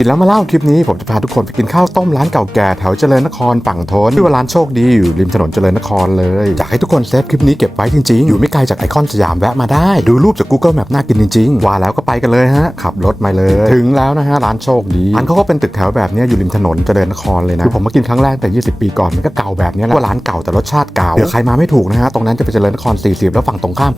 กินแล้วมาเล่าคลิปนี้ผมจะพาทุกคนไปกินข้าวต้มร้านเก่าแก่แถวเจริญนครฝั่งทนชื่อว่าร้านโชคดีอยู่ริมถนนเจริญนครเลยอยากให้ทุกคนเซฟคลิปนี้เก็บไว้จริงๆ อยู่ไม่ไกลจากไอคอนสยามแวะมาได้ ดูรูปจาก Google Map น่ากินจริงๆ ว่าแล้วก็ไปกันเลยฮะ ขับรถมาเลย ถึงแล้วนะฮะร้านโชคดีร้านเขาก็เป็นตึกแถวแบบนี้อยู่ริมถนนเจริญนครเลยนะคือผมมากินครั้งแรกแต่ 20 ปีก่อนมันก็เก่าแบบนี้แหละว่าร้านเก่าแต่รสชาติเก่าเดี๋ยวใครมาไม่ถูกนะฮะตรงนั้นจะเป็นเจริญนคร 40 แล้วฝั่งตรงข้าม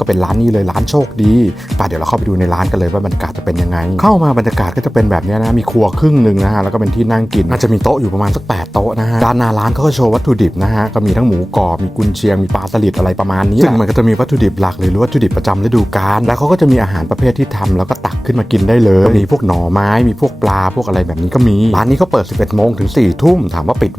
ก็เป็นร้านนี้เลยร้านโชคดีไปเดี๋ยวเราเข้าไปดูในร้านกันเลยว่าบรรยากาศจะเป็นยังไง เข้ามาบรรยากาศก็จะเป็นแบบนี้นะมีครัวครึ่งหนึ่งนะฮะแล้วก็เป็นที่นั่งกินน่าจะมีโต๊ะอยู่ประมาณสักแปดโต๊ะนะฮะด้านหน้าร้านเขาก็โชว์วัตถุดิบนะฮะก็มีทั้งหมูกรอบมีกุนเชียงมีปลาสลิดอะไรประมาณนี้ซึ่งมันก็จะมีวัตถุดิบหลักหรือวัตถุดิบประจำฤดูกาลแล้วเขาก็จะมีอาหารประเภทที่ทำแล้วก็ตักขึ้นมากินได้เลยมีพวกหน่อไม้มีพวกปลาพวกอะไรแบบนี้ก็มีร้านนี้เขาเปิด 11โมงถึง4ทุ่มถามว่าปิด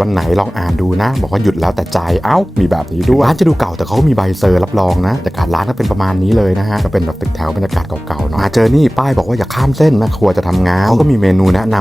วันไหนลองอ่านดูนะ บอกว่าหยุดแล้วแต่ใจเอ้ามีแบบนี้ด้วยร้านจะดูเก่าแต่เขามีใบเซอร์รับรองนะแต่การร้านก็เป็นประมาณนี้เลยนะฮะก็เป็นแบบตึกแถวบรรยากาศเก่าๆเนาะมาเจอนี่ป้ายบอกว่าอย่าข้ามเส้นแม่ครัวจะทำงานเขาก็มีเมนูแนะน